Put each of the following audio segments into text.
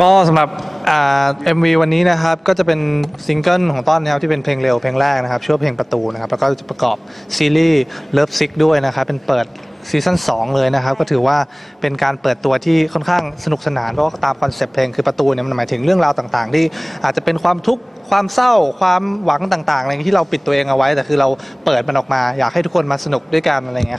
ก็สำหรับอ่า MV วันนี้นะครับก็จะเป็นซิงเกิลของต้นนะครับที่เป็นเพลงเร็วเพลงแรกนะครับชื่อว่าเพลงประตูนะครับแล้วก็จะประกอบซีรีส์ Love Sick ด้วยนะครับเป็นเปิดซีซั่น2เลยนะครับก็ถือว่าเป็นการเปิดตัวที่ค่อนข้างสนุกสนานเพราะว่าตามคอนเซปต์เพลงคือประตูเนี่ยมันหมายถึงเรื่องราวต่างๆ ที่อาจจะเป็นความทุกข์ความเศร้าความหวังต่างๆอะไรที่เราปิดตัวเองเอาไว้ แต่คือเราเปิดมันออกมาอยากให้ทุกคนมาสนุกด้วยกันอะไรเงี้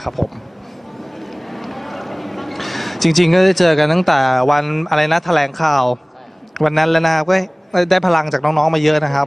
ยครับผม จริง ๆ ก็ได้เจอกันตั้งแต่วันอะไรนะแถลงข่าว วันนั้นแล้วนะครับก็ได้พลังจากน้องๆมาเยอะนะครับ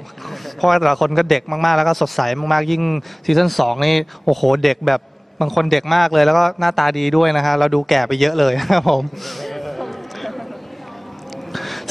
เพราะว่าแต่ละคนก็เด็กมากๆ แล้วก็สดใสมากๆ ยิ่งซีซั่นสองนี่โอ้โหเด็กแบบบางคนเด็กมากเลย แล้วก็หน้าตาดีด้วยนะฮะเราดูแก่ไปเยอะเลยครับผม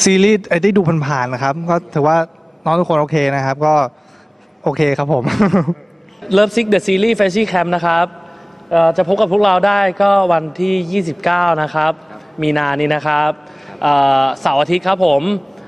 ซีรีส์ไอ้ได้ดูผ่านๆนะครับ ก็ถือว่าน้องทุกคนโอเคนะครับ ก็โอเคครับผม Love Sick The Series f a s h i Camp นะครับ เอ่อจะพบกับพวกเราได้ก็วันที่ 29 นะครับ มีนานี้นะครับเอ่อเสาร์อาทิตย์ครับผม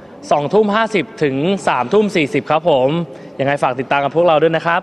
2ทุ่ม50 ถึง3ทุ่ม40 ครับผม ยังไงฝากติดตามกับพวกเราด้วยนะครับ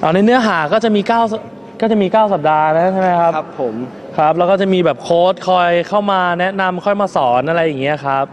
เอาในเนื้อหาก็จะมี 9 ก็จะมี 9 สัปดาห์นะใช่ไหมครับ ครับผม ครับแล้วก็จะมีแบบโค้ดคอยเข้ามาแนะนำค่อยมาสอนอะไรอย่างเงี้ยครับ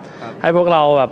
ให้พวกเราแบบ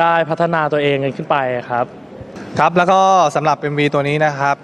ได้พัฒนาตัวเองกันขึ้นไปครับ ครับแล้วก็สำหรับ MV ตัวนี้นะครับ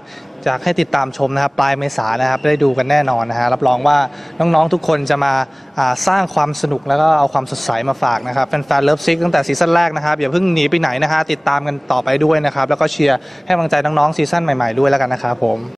อยากให้ติดตามชมนะครับปลายเมษานนะครับได้ดูกันแน่นอนนะฮะรับรองว่าน้องๆทุกคนจะมาอ่าสร้างความสนุกแล้วก็เอาความสดใสมาฝากนะครับแฟนๆเลิฟซิกตั้งแต่ซีซั่นแรกนะครับอย่าเพิ่งหนีไปไหนนะฮะติดตามกันต่อไปด้วยนะครับแล้วก็เชียร์ให้กำลังใจน้องๆซีซั่นใหม่ๆด้วยแล้วกันนะครับผม